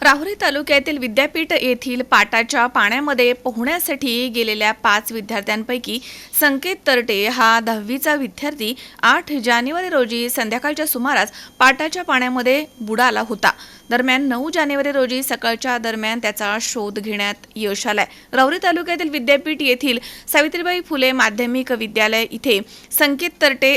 राहुरी तालुक्यातील विद्यापीठ येथील पाटाच्या पाण्यामध्ये पोहण्यासाठी गेलेल्या पाच विद्यार्थ्यांपैकी संकेत तरटे हा दहावीचा विद्यार्थी आठ जानेवारी रोजी संध्याकाळच्या सुमारास पाटाच्या पाण्यामध्ये बुडाला होता. दरम्यान नऊ जानेवारी रोजी सकाळच्या दरम्यान त्याचा शोध घेण्यात यश आलाय. राहुरी तालुक्यातील विद्यापीठ येथील सावित्रीबाई फुले माध्यमिक विद्यालय इथे संकेत तरटे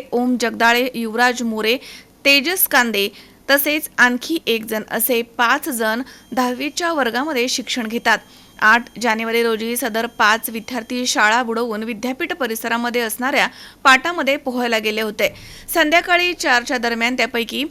ओम जगदाळे युवराज मोरे तेजस कांदे तसेच आणखी एक जण असे पाच जण दहावीच्या वर्गामध्ये शिक्षण घेतात. आठ जानेवारी रोजी सदर पाच विद्यार्थी शाळा बुडवून विद्यापीठ परिसरामध्ये असणाऱ्या पाटामध्ये पोहायला गेले होते. संध्याकाळी चारच्या दरम्यान त्यापैकी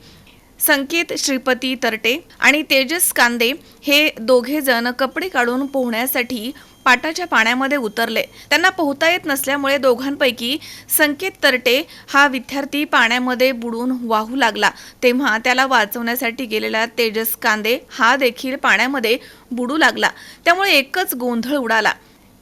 संकेत श्रीपती तरटे आणि तेजस कांदे हे दोघे जण कपडे काढून पोहण्यासाठी पाटाच्या पाण्यामध्ये उतरले. त्यांना पोहता येत नसल्यामुळे दोघांपैकी संकेत तरटे हा विद्यार्थी पाण्यामध्ये बुडून वाहू लागला. तेव्हा त्याला वाचवण्यासाठी गेलेला तेजस कांदे हा देखील पाण्यामध्ये बुडू लागला. त्यामुळे एकच गोंधळ उडाला.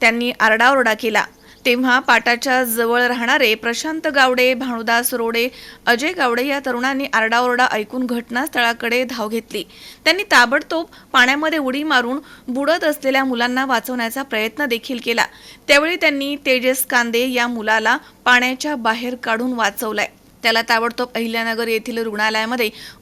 त्यांनी आरडाओरडा केला. तेव्हा पाटाच्या जवळ राहणारे प्रशांत गावडे भानुदास रोडे अजय गावडे या तरुणांनी आरडाओरडा ऐकून घटनास्थळाकडे धाव घेतली. त्यांनी ताबडतोब पाण्यामध्ये उडी मारून बुडत असलेल्या मुलांना वाचवण्याचा प्रयत्न देखील केला. त्यावेळी त्यांनी तेजस कांदे या मुलाला पाण्याच्या बाहेर काढून वाचवलाय. त्याला ताबडतोब अहिल्यानगर येथील रुग्णालयामध्ये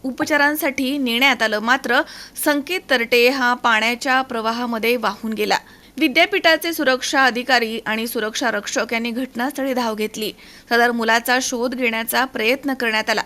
उपचारांसाठी नेण्यात आलं. मात्र संकेत तरटे हा पाण्याच्या प्रवाहामध्ये वाहून गेला. विद्यापीठाचे सुरक्षा अधिकारी आणि सुरक्षा रक्षक यांनी घटनास्थळी धाव घेतली. सदर मुलाचा शोध घेण्याचा प्रयत्न करण्यात आला.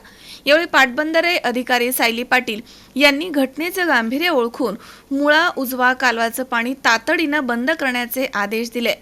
यावेळी पाटबंधारे अधिकारी सायली पाटील यांनी घटनेचं गांभीर्य ओळखून मुळा उजवा कालवाचं पाणी तातडीनं बंद करण्याचे आदेश दिले.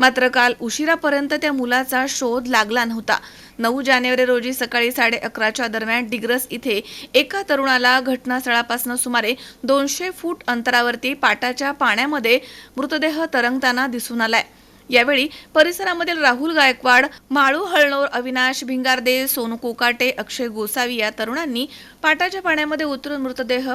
मात्र काल उशिरापर्यंत त्या मुलाचा शोध लागला नव्हता. नऊ जानेवारी रोजी सकाळी साडे अकराच्या दरम्यान डिग्रस इथे एका तरुणाला घटनास्थळापासून सुमारे दोनशे फूट अंतरावरती पाटाच्या पाण्यामध्ये मृतदेह तरंगताना दिसून आलाय. यावेळी परिसरामधील राहुल गायकवाड माळू हळणोर अविनाश भिंगारदे सोनू कोकाटे अक्षय गोसावी या तरुणांनी पाटाच्या पाण्यामध्ये उतरून मृतदेह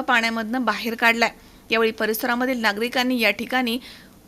पाण्यामधनं बाहेर काढलाय. यावेळी परिसरामधील नागरिकांनी या ठिकाणी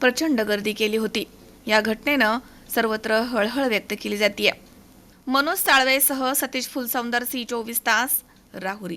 प्रचंड गर्दी केली होती. या घटनेनं सर्वत्र हळहळ व्यक्त केली जाते मनोज साळवेसह सतीश फुलसौंदर सी चोवीस तास राहुरी.